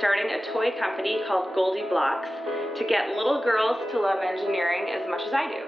starting a toy company called GoldieBlox to get little girls to love engineering as much as I do.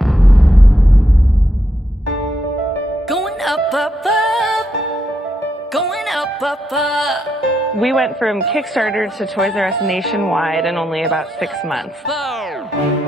Going up, up, up. Going up, up, up. We went from Kickstarter to Toys R Us nationwide in only about six months. Going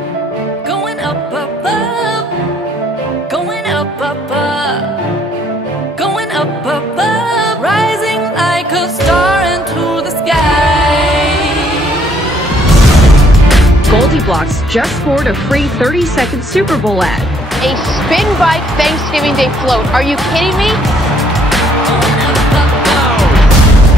Blox just scored a free 30 second Super Bowl ad. A spin bike Thanksgiving Day float. Are you kidding me?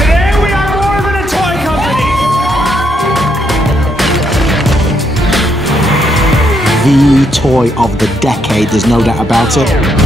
Today we are more than a toy company. the toy of the decade, there's no doubt about it.